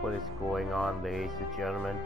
what is going on, ladies and gentlemen?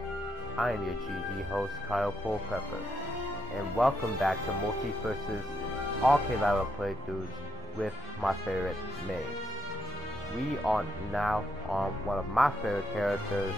I am your GD host, Kyle Culpepper, and welcome back to MultiVersus Arcade playthroughs with my favorite maze. We are now on one of my favorite characters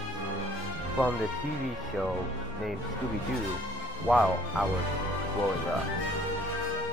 from the TV show named Scooby-Doo while I was growing up.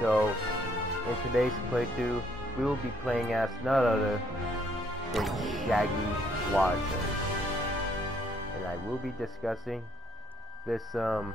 So, in today's playthrough, we will be playing as none other than Shaggy Washington. And I will be discussing this um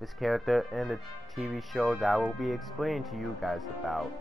this character in the TV show that I will be explaining to you guys about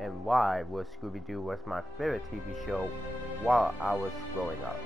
and why was Scooby-Doo was my favorite TV show while I was growing up.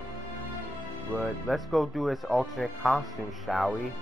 But let's go do his alternate costume, shall we?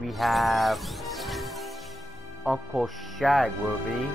We have Uncle Shagworthy.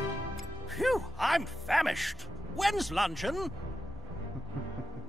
Phew, I'm famished. When's luncheon?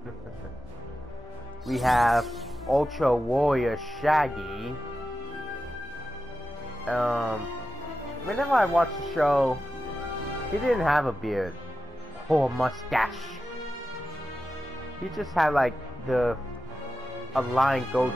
we have Ultra Warrior Shaggy. Um, whenever I watch the show, he didn't have a beard or a mustache. He just had like the a line goatee.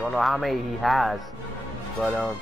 Don't know how many he has, but um,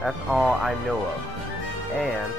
that's all I know of. And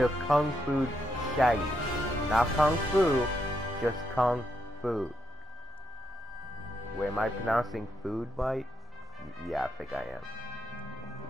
the Kung Fu Shaggy. Not Kung Fu, just Kung Fu. Wait, am I pronouncing food right? Yeah, I think I am.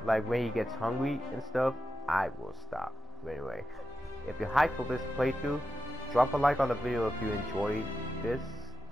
Like when he gets hungry and stuff, I will stop. But anyway, if you're hyped for this playthrough, drop a like on the video if you enjoyed this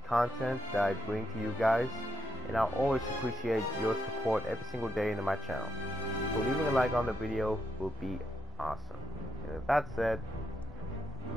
content that I bring to you guys. And I'll always appreciate your support every single day into my channel. So leaving a like on the video will be awesome. And with that said,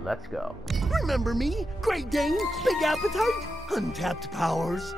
let's go. Remember me? Great Dane, big appetite, untapped powers.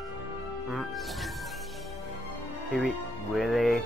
Mm. Here we really.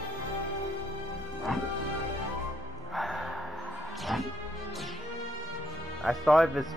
I started this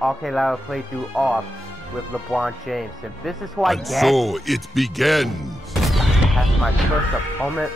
Arcade Level playthrough off with LeBron James, and this is who I and get. so it begins. As my first opponent.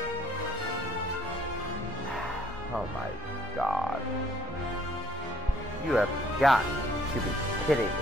Oh my god. You have got to be kidding me.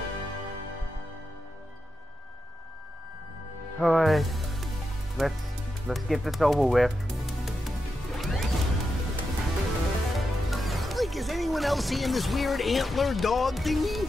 Alright. Let's let's get this over with. Like, is anyone else seeing this weird antler dog thingy?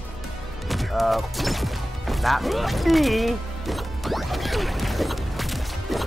Uh not me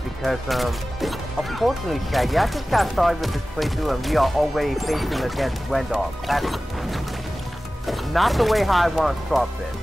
because um unfortunately Shaggy, I just got started with this playthrough and we are already facing against Wendog. That's not the way how I want to start this.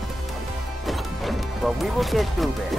But we will get through this.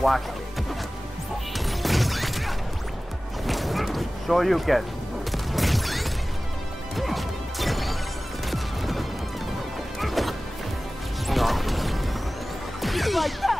Watch me. Sure you can. Like that,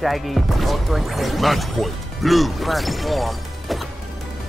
Shaggy's Ultra Instinct Match point. Blue. transform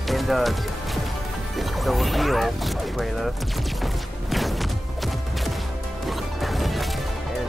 in the the reveal trailer. And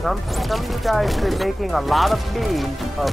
some some of you guys been making a lot of memes of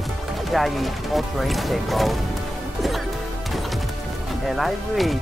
Shaggy Ultra Instinct mode. And I really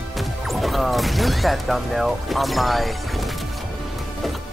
um, used that thumbnail on my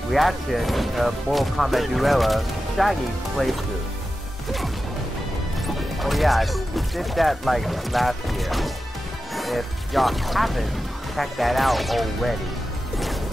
reaction to Mortal Kombat Duella Shaggy playthrough. Oh yeah, I did that like last year. If y'all haven't checked that out already,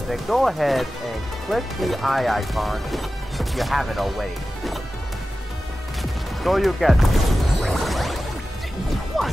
then go ahead and click the eye icon if you haven't already. So you get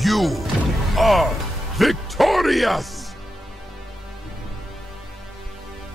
You are victorious.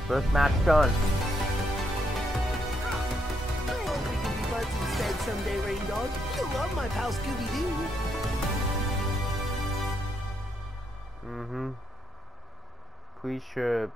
first match done. Someday, Reindog. You'll love my pal Scooby-Doo. Mm-hmm. Pretty sure.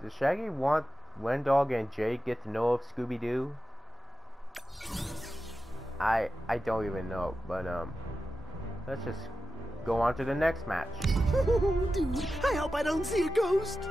Does Shaggy want Wendog and Jake get to know of Scooby-Doo? I I don't even know, but um, let's just go on to the next match. Dude, I hope I don't see a ghost.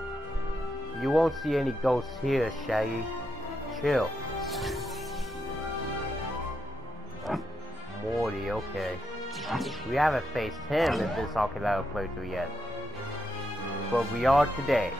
You won't see any ghosts here, Shaggy. Chill. Morty, okay. We haven't faced him in this Okinawa playthrough yet. But we are today.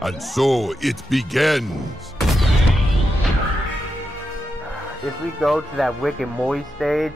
And so it begins. If we go to that Wicked Morty stage,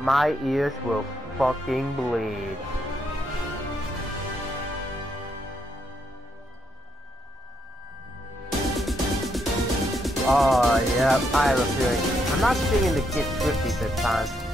my ears will fucking bleed. Oh, yeah, I have a feeling. I'm not singing the Kid Swifty this time.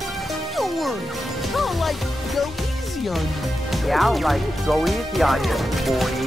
Worry. I'll like go easy on you. Yeah, I'll like go easy on you, Morty.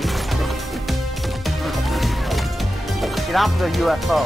Get off the UFO.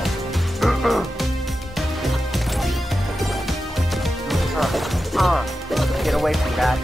uh, uh, get away from that.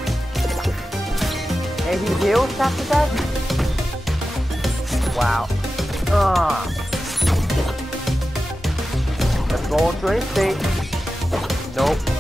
And he heals after that? Wow. Uh. Let's go to instinct. Nope.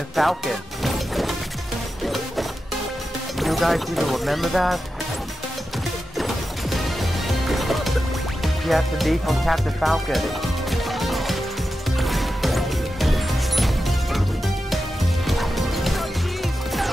Captain Falcon. You guys even remember that? Yes, indeed, from Captain Falcon.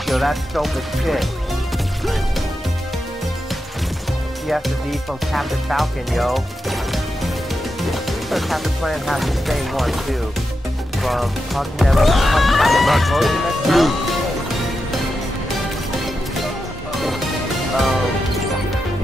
Yo, that's dope as shit. Yes, indeed, from Captain Falcon, yo. Captain Planet has the same one, too. From. Match blue. Um,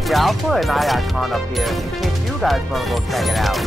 yeah, I'll put an eye icon up here in case you guys want to go check it out.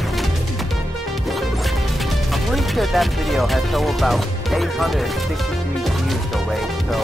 I'm pretty sure that video has sold about 863 views away, so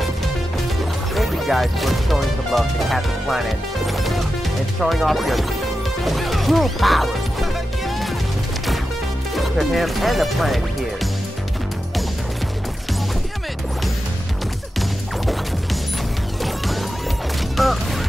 thank you guys for showing some love to Captain Planet and showing off your true power to him and the planet here.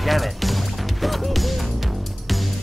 Damn it.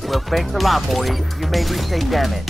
Well, thanks a lot, Morty. You made me say damn it.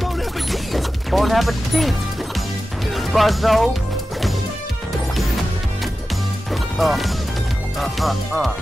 Bon appetit! Bon appetit, Buzzo. Uh, uh, uh, uh.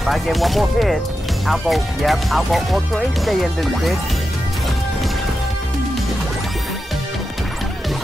If I get one more hit, I'll go, yep, I'll go Ultra Stay in this bitch.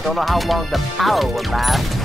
Don't know how long the power will last.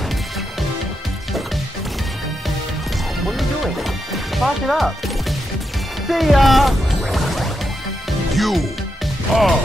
Toss it up. See ya! You are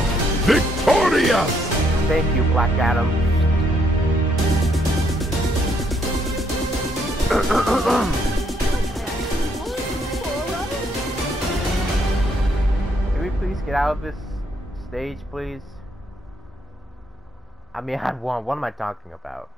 victorious! Thank you, Black Adam. Can we please get out of this stage, please? I mean, I won. What am I talking about?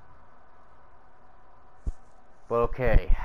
But okay.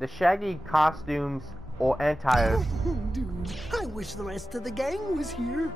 The Shaggy costumes or entires. Dude, I wish the rest of the gang was here.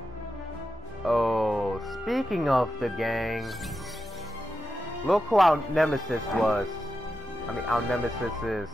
Oh, speaking of the gang, look who our nemesis was. I mean, our nemesis is.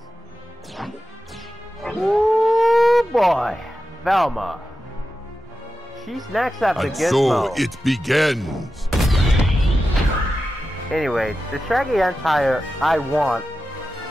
Ooh boy, Velma. She's next after And Gizmo. so it begins. Anyway, the Shaggy Empire I want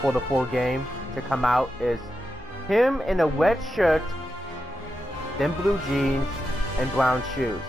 for the full game to come out is him in a red shirt, then blue jeans, and brown shoes.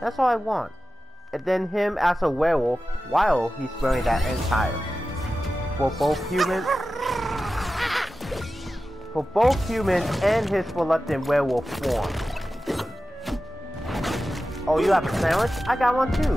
That's all I want. And then him as a werewolf while he's wearing that entire. For both human for both human and his reluctant werewolf form. Oh, you have a sandwich? I got one too.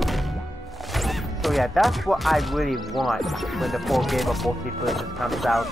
So yeah, that's what I really want when the full game of MultiVersus comes out.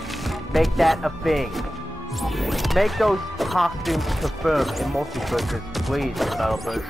Make that a thing. Make those costumes confirmed in MultiVersus, please, developers.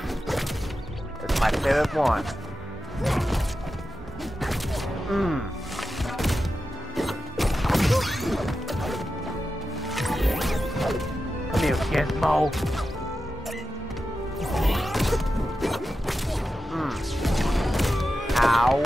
It's my favorite one. Mmm. Come here, Gizmo. Mmm. Ow.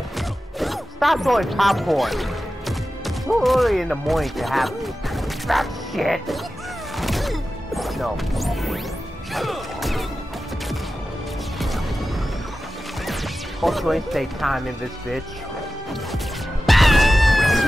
Stop throwing popcorn. Early in the morning to have that shit. No. Cultural instate time in this bitch.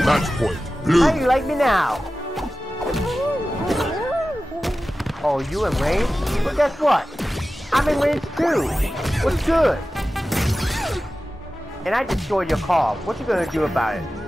Match point. Blue. How do you like me now? Oh, you in range? But guess what? I'm in range too. What's good? And I destroyed your car. What you gonna do about it?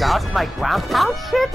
You my ground pound shit?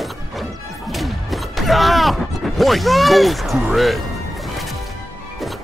No! Point ah! goes to red.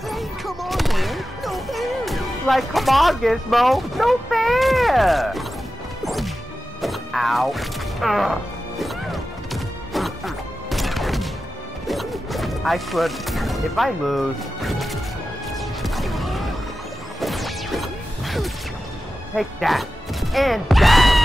Hey, come on, man. No fair. Like, come on, Gizmo. No fair. Ow. Ugh. I could, if I lose. Take that. And that.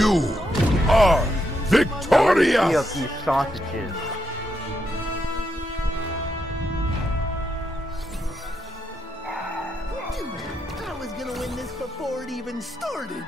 You are Feel victorious. these sausages. Dude, I was gonna win this before it even started.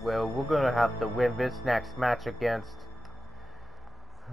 Well, we're gonna have to win this next match against.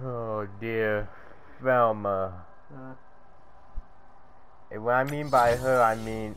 Oh dear, Velma. Uh. And what I mean by her, I mean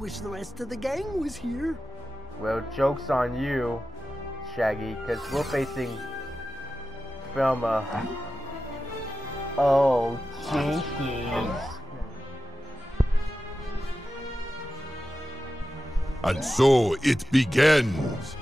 wish the rest of the gang was here. Well, joke's on you, Shaggy, because we're facing Velma. Uh, oh, jinkies. And so it begins.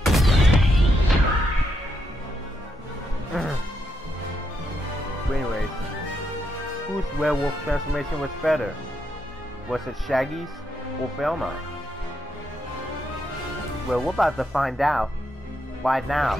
So anyways, whose werewolf transformation was better? Was it Shaggy's or Velma? Well, we're about to find out. Why now?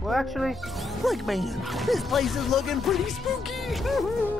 Well, actually, Look, man, this place is looking pretty spooky.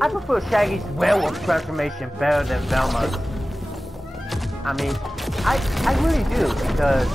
I prefer Shaggy's werewolf transformation better than Velma's. I mean, I I really do because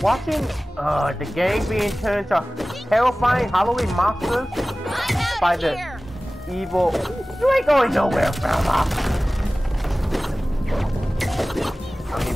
watching uh, the gang being turned to terrifying Halloween monsters by the evil. You ain't going nowhere, Velma.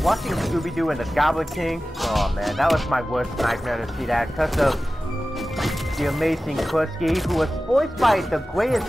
Watching Scooby Doo and the Goblin King. Oh man, that was my worst nightmare to see that because of the amazing Krudsky, who was voiced by the greatest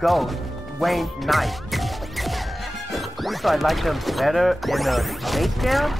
ghost, Wayne Knight. So I like them better in the Space Jam.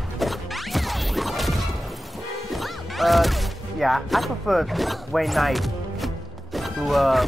Uh, yeah, I prefer Wayne Knight, who uh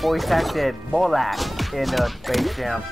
voice acted Bolak in the Space Jam,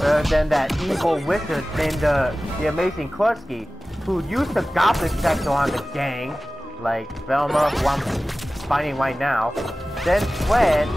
rather than that evil wizard named uh, the Amazing Krudsky, who used the Goblin Scepter on the gang, like Velma, who I'm fighting right now, then Fred,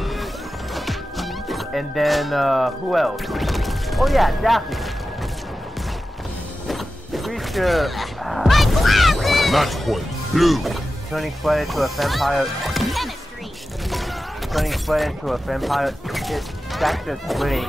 and then uh, who else? Oh yeah, Daphne. Pretty sure uh, Match point. Blue. turning Fred into a vampire, Chemistry. turning Fred into a vampire, it, that's just really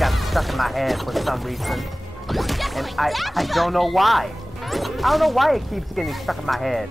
got stuck in my head for some reason, and I I don't know why. I don't know why it keeps getting stuck in my head.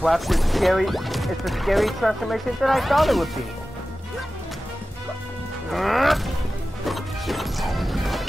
Perhaps it's scary. It's a scary transformation that I thought it would be.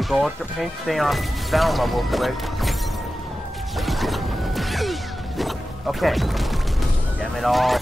Go with the paint stain on Velma real quick. Okay. Damn it all.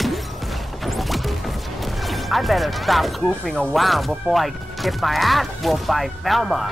I better stop goofing around before I get my ass whooped by Velma.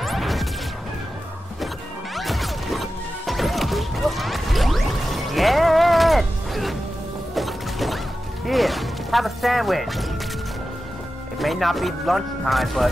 Yes! Here, have a sandwich. It may not be lunchtime, but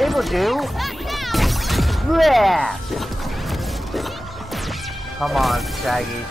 it will do. Yeah! Come on, Shaggy.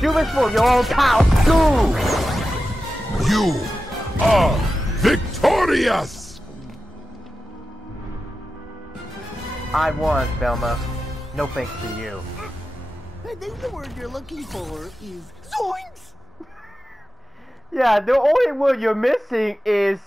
Do this for your old pal, too! You are victorious. I won, Velma. No thanks to you. I think the word you're looking for is zoinks. Yeah, the only word you're missing is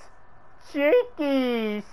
jinkies.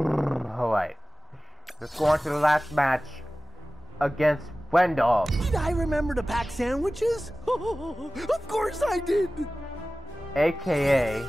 Alright. let's go on to the last match against Wendell, Did I remember to pack sandwiches? of course I did. aka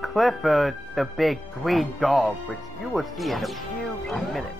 Clifford the Big Green Dog, which you will see in a few minutes.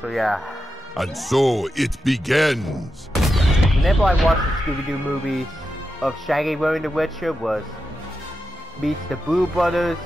So yeah, And so it begins. whenever I watch the Scooby-Doo movies of Shaggy wearing the red shirt was meets the Boo Brothers,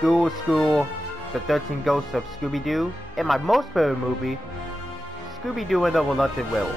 Ghoul School, the 13 Ghosts of Scooby-Doo, and my most favorite movie, Scooby-Doo and the Reluctant Werewolf.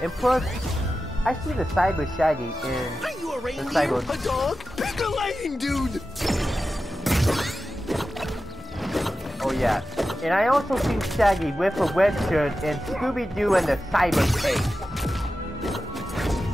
And plus, I see the Cyber Shaggy in Are you a reindeer? cyber- A dog? Pick a lane, dude. Oh yeah. And I also seen Shaggy with a red shirt in Scooby-Doo and the Cyber Chase.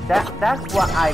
That that's what I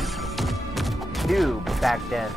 knew back then.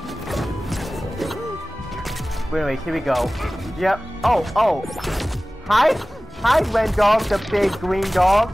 But anyways, here we go. Yep. Oh, oh. Hi, hi, Red Dog, the big green dog.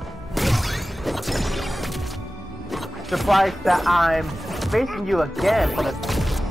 Surprised that I'm facing you again for the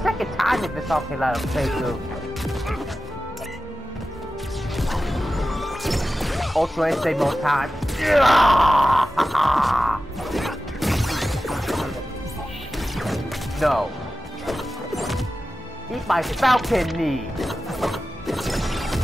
second time in this Arcade Ladder playthrough. Ultra Instinct more time. No. Eat my Falcon knee.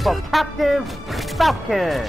From Captain Falcon.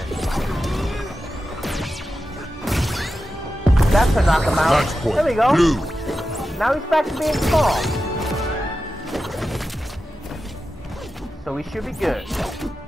That's a knock him out. There we go. Blue. Now he's back to being calm. So we should be good.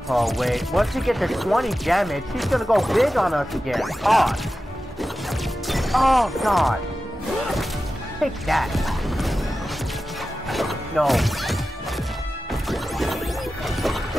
Oh wait, once he gets to 20 damage, he's gonna go big on us again. Oh, oh god. Take that. No.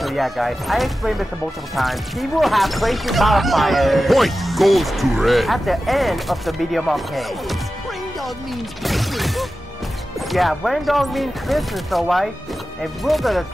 So yeah guys, I explained this multiple times. He will have crazy modifiers Point goes to red. at the end of the medium arcade. Reindog means business. Yeah, Reindog means business, alright? And we're gonna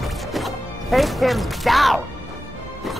take him down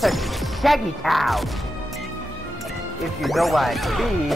to Shaggy Town. If you know what I mean.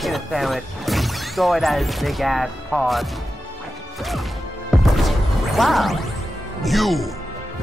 Get a sandwich. Throw it at his big ass paws. Wow. You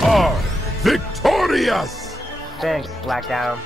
are victorious. Thanks, Black Adam.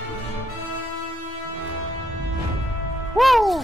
Woo!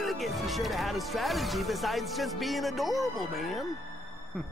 I guess you should have had a strategy besides just being adorable, man.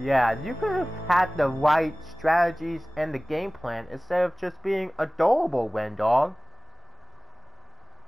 Yeah, you could have had the right strategies and the game plan instead of just being adorable, Wendog.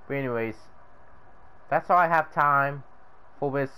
But anyways, that's all I have time for this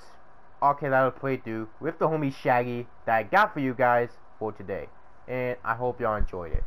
arcade ladder playthrough with the homie Shaggy that I got for you guys for today. And I hope y'all enjoyed it.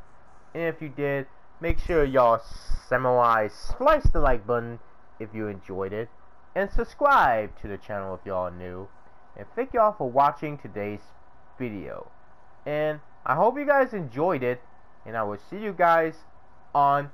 And if you did, make sure y'all samurai slice the like button if you enjoyed it. And subscribe to the channel if y'all are new. And thank y'all for watching today's video. And I hope you guys enjoyed it. And I will see you guys on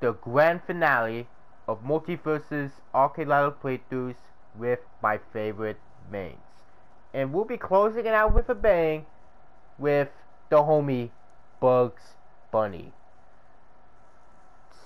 the grand finale of MultiVersus Arcade Ladder playthroughs with my favorite mains. And we'll be closing it out with a bang with the homie Bugs Bunny.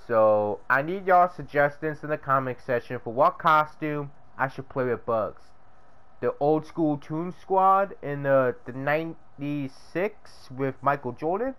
So I need y'all suggestions in the comment section for what costume I should play with Bugs the old school Toon Squad in the, the 96 with Michael Jordan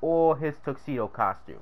or his tuxedo costume.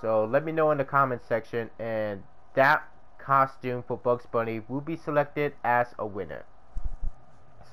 So let me know in the comment section and that costume for Bugs Bunny will be selected as a winner.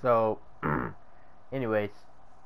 So anyways,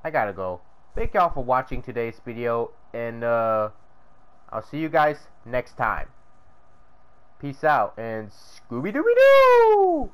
I gotta go. Thank y'all for watching today's video and uh, I'll see you guys next time. Peace out and Scooby Dooby Doo!